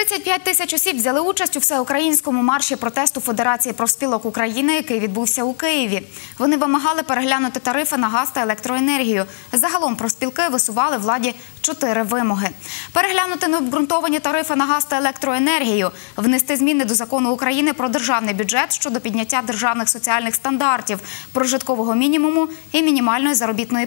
35 тисяч осіб взяли участь у всеукраїнському марші протесту Федерації профспілок України, який відбувся у Києві. Вони вимагали переглянути тарифи на газ та електроенергію. Загалом профспілки висували владі чотири вимоги: переглянути необґрунтовані тарифи на газ та електроенергію, внести зміни до закону України про державний бюджет щодо підняття державних соціальних стандартів, прожиткового мінімуму і мінімальної заробітної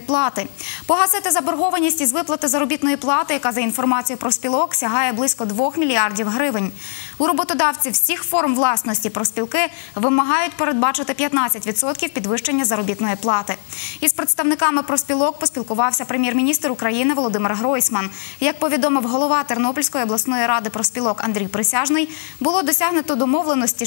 плати, погасити заборгованість із виплати заробітної плати, яка за інформацією про спілок сягає близько 2 мільярдів гривень. У роботодавців всіх форм власності профспілки вимагають передбачити 15% підвищення заробітної плати. Із представниками профспілок поспілкувався прем'єр-міністр України Володимир Гройсман. Як повідомив голова Тернопільської обласної ради профспілок Андрій Присяжний, було досягнуто домовленості,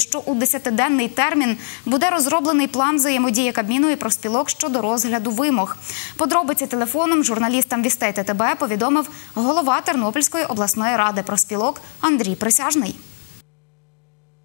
що у 10-денний термін буде розроблений план взаємодії Кабміну і профспілок щодо розгляду вимог. Подробиці телефоном журналістам Вістей ТТБ повідомив голова Тернопільської обласної ради профспілок Андрій Присяжний.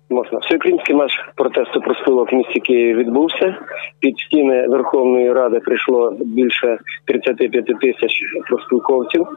Можна всеукраїнський марш протесту профспілок в місті Києві відбувся. Під стіни Верховної Ради прийшло більше 35 тисяч профспілковців.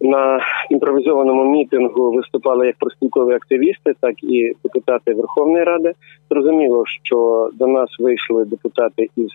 На імпровізованому мітингу виступали як профспілкові активісти, так і депутати Верховної Ради. Зрозуміло, що до нас вийшли депутати із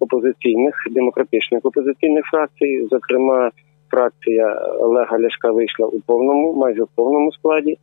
опозиційних демократичних опозиційних фракцій. Зокрема, фракція Олега Ляшка вийшла у повному, майже в повному складі.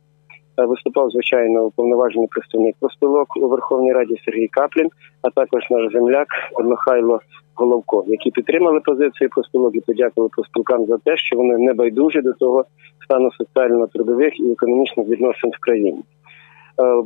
Виступав звичайно уповноважений представник профспілок у Верховній Раді Сергій Каплін, а також наш земляк Михайло Головко, які підтримали позицію профспілок і подякували профспілкам за те, що вони не байдужі до того стану соціально-трудових і економічних відносин в країні.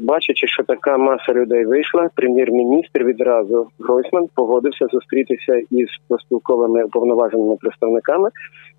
Бачачи, що така маса людей вийшла, прем'єр-міністр відразу Гройсман погодився зустрітися із профспілковими уповноваженими представниками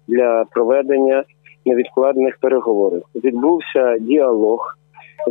для проведення невідкладних переговорів. Відбувся діалог.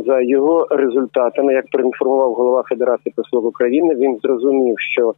За його результатами, як проінформував голова Федерації профспілок України, він зрозумів, що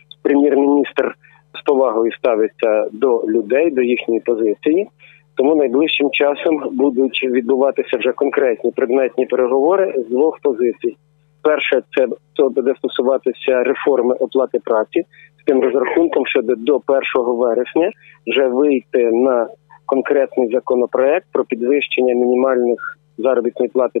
прем'єр-міністр з повагою ставиться до людей, до їхньої позиції. Тому найближчим часом будуть відбуватися вже конкретні предметні переговори з двох позицій. Перше, це, це буде стосуватися реформи оплати праці з тим розрахунком, що до 1 вересня вже вийти на конкретний законопроект про підвищення мінімальних заробітної плати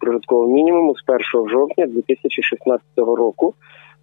прожиткового мінімуму з 1 жовтня 2016 року.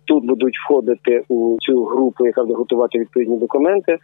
Тут будуть входити у цю групу, яка буде готувати відповідні документи,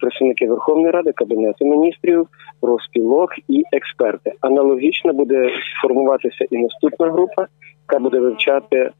представники Верховної Ради, Кабінету міністрів, розпілок і експерти. Аналогічно буде формуватися і наступна група, яка буде вивчати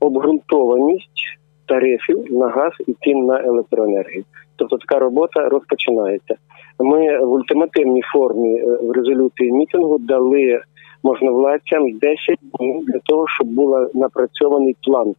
обґрунтованість тарифів на газ і цін на електроенергію. Тобто така робота розпочинається. Ми в ультимативній формі в резолюції мітингу дали можновладцям 10 днів для того, щоб був напрацьований план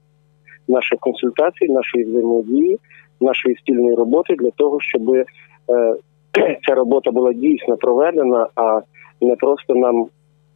наших консультацій, нашої взаємодії, нашої спільної роботи для того, щоб е, ця робота була дійсно проведена, а не просто нам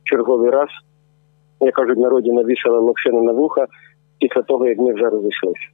черговий раз, як кажуть, народі навішали локшини на вуха після того, як ми вже розійшлися.